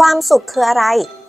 ความสุขคืออะไร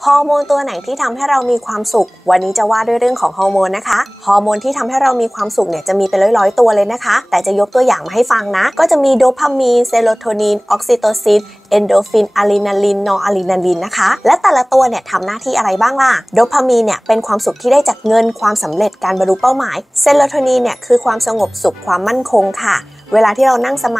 ฮอร์โมนตัวไหนที่ทำให้เรามีความสุข วันนี้จะว่าด้วยเรื่องของฮอร์โมนนะคะฮอร์โมนที่ทำให้เรามีความสุขเนี่ยจะมีเป็นร้อยๆตัวเลยนะคะ แต่จะยกตัวอย่างมาให้ฟังนะ ก็จะมี dopamine serotonin oxytocin endorphin adrenaline noradrenaline นะคะ และแต่ละตัวเนี่ยทำหน้าที่อะไรบ้างล่ะโดพามีนเนี่ยเป็นความสุขที่ได้จากเงินความสำเร็จการบรรลุเป้าหมาย serotonin เนี่ยคือความสงบสุขความมั่นคงค่ะ เวลาที่เรานั่งสม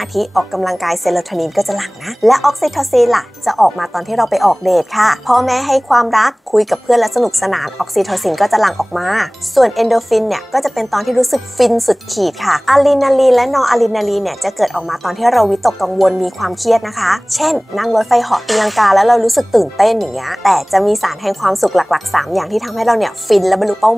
าธิออกกำลังกาย serotonin ก็จะหลั่งนะ และออกซิโทซินล่ะ จะออกมาตอนที่เราไปออกเดทค่ะ พ่อแม่ให้ความรักคุยกับเพื่อนและสนุกสนานออกซิโทซินก็จะหลั่งออกมา ส่วนเอนโดฟินเนี่ยก็จะเป็นตอนที่รู้สึกฟินสุดขีดค่ะอะลีนาลีนและนออะลีนาลีนเนี่ยจะเกิดออกมาตอนที่เราวิตกกังวลมีความเครียดนะคะ เช่น นั่งรถไฟเหาะตีลังกาแล้วเรารู้สึกตื่นเต้นอย่างเงี้ยแต่จะมีสารแห่งความสุขหลักๆ 3 อย่างที่ทำให้เราเนี่ยฟินและบรรลุเป้า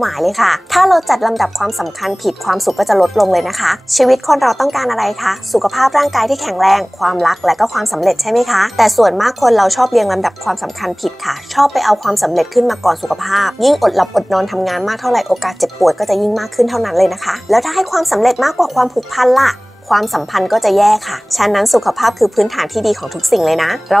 หมายเลยค่ะ ถ้าเราจัดลำดับความสำคัญผิดความสุขก็จะลดลงเลยนะคะ ชีวิตคนเราต้องการอะไรคะ สุขภาพร่างกายที่แข็งแรง ความรักและก็ความสำเร็จใช่ไหมคะ แต่ส่วนมากคนเราชอบเรียงลำดับความสำคัญผิดค่ะ ชอบไปเอาความสำเร็จขึ้นมาก่อนสุขภาพ ยิ่งอดหลับอดนอนทำงานมากเท่าไหร่โอกาสเจ็บป่วยก็จะยิ่งมากขึ้นเท่านั้นเลยนะคะ แล้วถ้าให้ความสำเร็จมากกว่าความผูกพันล่ะความสัมพันธ์ก็จะแย่ค่ะ ฉะนั้นสุขภาพคือพื้นฐานที่ดีของทุกสิ่งเลยนะ เรา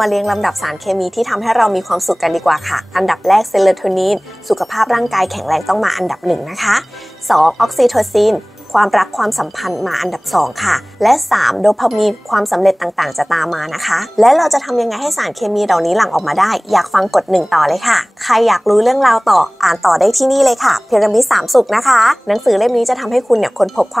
มาเรียงลำดับสารเคมีที่ทำให้เรามีความสุขกันดีกว่าค่ะ อันดับแรกเซโรโทนิน สุขภาพร่างกายแข็งแรงต้องมาอันดับหนึ่งนะคะ 2. ออกซิโทซิน ความรักความสัมพันธ์มาอันดับ 2 ค่ะ และ 3 โดพามีนความสำเร็จต่างๆ จะตามมานะคะ และเราจะทำยังไงให้สารเคมีเหล่านี้หลั่งออกมาได้ อยากฟังกด 1 ต่อเลยค่ะ ใครอยากรู้เรื่องราวต่ออ่านต่อได้ที่นี่เลยค่ะพีระมิดสามสุขนะคะ หนังสือเล่มนี้จะทำให้คุณเนี่ยค้นพบคว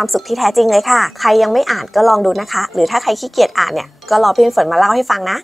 ามสุขที่แท้จริงเลยค่ะ ใครยังไม่อ่านก็ลองดูนะคะ หรือถ้าใครขี้เกียจอ่านเนี่ยก็รอพี่ฝนมาเล่าให้ฟังนะ